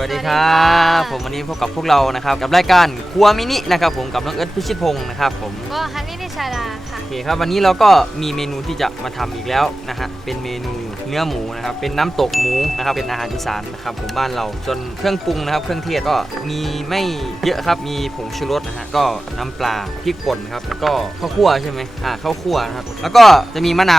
วัสดีครับ ผมวันนี้พบกับพวกเรานะครับกับรายการครัวมินินะครับผมกับน้องเอิร์ธพิชิตพงศ์นะครับผมก็ฮันนี่นิชาดาค่ะโอเคครับวันนี้เราก็มีเมนูที่จะมาทำอีกแล้วนะฮะเป็นเมนูเนื้อหมูนะครับเป็นน้ำตกหมูนะครับเป็นอาหารอีสานนะครับผมบ้านเราส่วนเครื่องปรุงนะครับเครื่องเทศก็มีไม่เยอะครับมีผงชูรสนะฮะก็น้ำปลาพริกป่นครับแล้วก็ข้าวคั่วใช่ไหมอ่าข้าวคั่วนะครับแล้วก็จะมีมะนา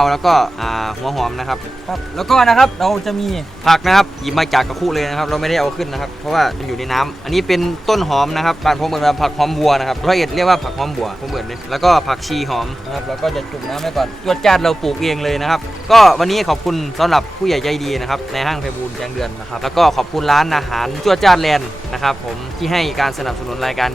วแล้วก็อ่าหัวหอมนะครับครับแล้วก็นะครับเราจะมีผักนะครับหยิบมาจากกระคุเลยนะครับเราไม่ได้เอาขึ้นนะครับ เพราะว่ามันอยู่ในน้ำอันนี้เป็นต้นหอมนะครับบ้านผมเรียกว่าผักหอมบัวนะครับร้อยเอ็ดเรียกว่าผักหอมบัวผมเบิดเลยแล้วก็ผักชีหอมนะครับแล้วก็จะจุ่มน้ำไว้ก่อนจวดจ้าดเราปลูกเองเลยนะครับ ก็วันนี้ขอบคุณสำหรับผู้ใหญ่ใจดีนะครับในห้างไพบูลแจงเดือนนะครับแล้วก็ขอบคุณร้านอาหารจวดจ้าดแลนด์นะครับผมที่ให้การสนับสนุนรายการ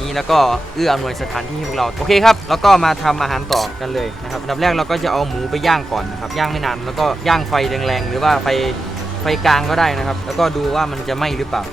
นี้ แล้วก็เอื้ออำนวยสถานที่ให้พวกเราโอเคครับแล้วก็มาทำอาหารต่อกันเลยนะครับอันดับแรกเราก็จะเอาหมูไปย่างก่อนนะครับย่างไม่นานแล้วก็ย่างไฟแรงๆหรือว่าไฟไฟกลางก็ได้นะครับ แล้วก็ดูว่ามันจะไหม้หรือเปล่า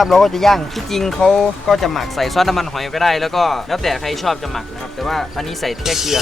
ครับเราก็จะย่างที่จริงเขาก็จะหมักใส่ซอสน้ำมันหอยก็ได้ แล้วก็แล้วแต่ใครชอบจะหมักนะครับ แต่ว่าอันนี้ใส่แค่เกลือ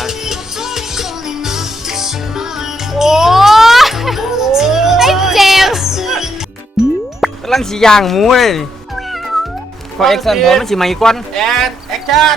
โอ้ไอ้เจมส์กำลังสีย่างหมูเลยนี่ พอเอ็กซันพอมันสีไหมก้อนแอนแอคชั่น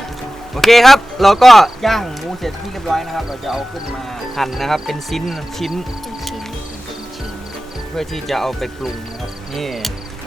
โอเคครับ เราก็ย่างหมูเสร็จที่เรียบร้อยนะครับ เราจะเอาขึ้นมาหั่นนะครับ เป็นชิ้นชิ้น เป็นชิ้นเป็นชิ้นเพื่อที่จะเอาไปปรุงนะครับนี่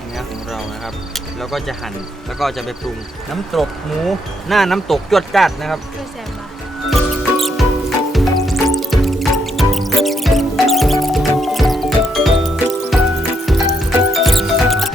เนื้อของเรานะครับเราก็จะหั่นแล้วก็จะไปปรุง น้ำตกหมูหน้าน้ำตกจวดจัดนะครับ เพื่อแซมมา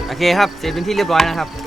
โอเคครับ เสร็จเป็นที่เรียบร้อยนะครับอ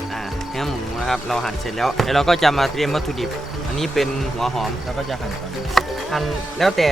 ่าเนื้อหมูนะครับ เราหั่นเสร็จแล้วเดี๋ยวเราก็จะมาเตรียมวัตถุดิบ อันนี้เป็นหัวหอมเราก็จะหั่นก่อน หั่นแล้วแต่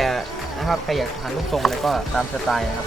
นะครับใครอยากหั่นลูกทรงอะไรก็ตามสไตล์นะครับ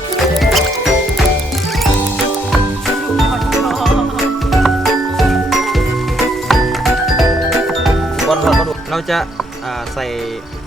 บอลทอดปลาดุกเราจะอ่าใส่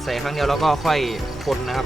ใส่ครั้งเดียวแล้วก็ค่อยคนนะครับ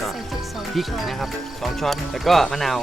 ก็ใส่จุกสองพริกช้อนนะครับสองช้อนแล้วก็มะนาว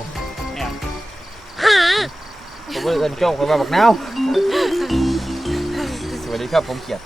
ผมเอินโจ้คนมาบอกนาวสวัสดีครับผมเกียรติ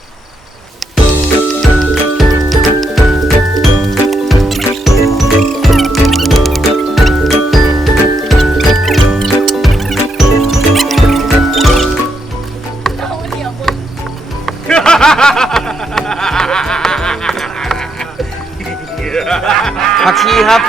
ผักชีครับ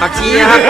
ผักชีนะครับ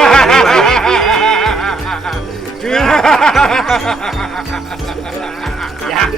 ยัง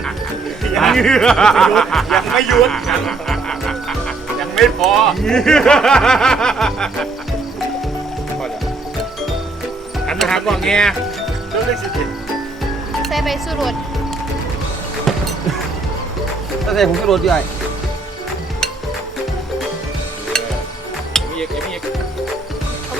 ยังยังไม่หยุดยังไม่พอพอแล้วอันนะครับบอกเงี้ยเรื่องเล็กสิใส่ใบสูรสตั้งแต่ผมก็รถด้วย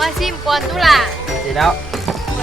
มาซิมก่อนตุล่ะเสร็จแล้ว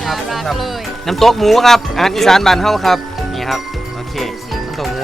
น่ารักเลยน้ำตกหมูครับอาหารอีสานบ้านเฮาครับ นี่ครับ โอเค น้ำตกหมู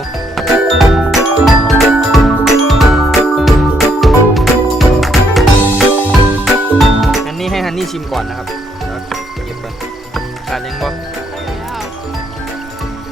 อันนี้ให้ฮันนี่ชิมก่อนนะครับแล้วเก็บไปขาดยังบ่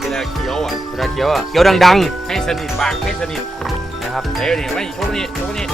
เวลาเคี้ยวอะ เวลาเคี้ยวอะเคี้ยวดังให้สนิทปากให้สนิทๆนะครับ เดี๋ยวนี่ไม่ช่วงนี้ช่วงนี้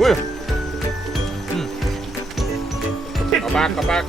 อืมอุ้ยเอาปากกับปาก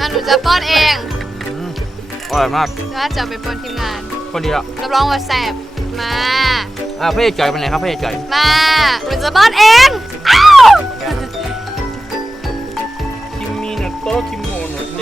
งั้นหนูจะป้อนเองอืมอร่อยมากแล้วจะเอาไปป้อนทีมงานคนดีแล้วรับรองว่าแสบมา อ่าพระเอกจ่อยเป็นไหนครับพระเอกจ่อยมาหนูจะป้อนเองอ้าวคิมมีนัตโต้คิมโมโนเต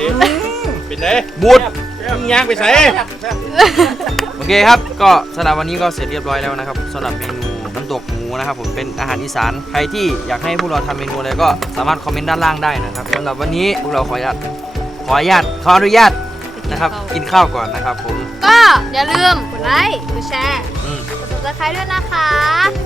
เป็นไงบูดมึงย่างไปใส่โอเคครับ ก็สำหรับวันนี้ก็เสร็จเรียบร้อยแล้วนะครับสำหรับเมนู น้ำตกหมูนะครับผมเป็นอาหารอีสานใครที่อยากให้พวกเราทำเมนูอะไรก็สามารถคอมเมนต์ด้านล่างได้นะครับสำหรับวันนี้พวกเราขออนุญาตขออนุญาตขออนุญาตนะครับกินข้าวก่อนนะครับผมก็อย่าลืมกดไลค์กดแชร์อืมกด subscribe ด้วยนะคะ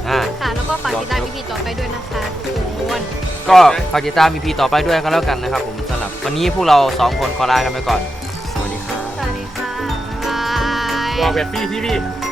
อ่าค่ะแล้วก็ฝากติดตามพี่ๆต่อไปด้วยนะคะทุกคนก็ฝากติดตาม EP ต่อไปด้วยก็แล้วกันนะครับผมสำหรับวันนี้พวกเราสองคนขอลากันไปก่อนสวัสดีครับสวัสดีค่ะบ๊ายบายบอกแบบพี่ที่พี่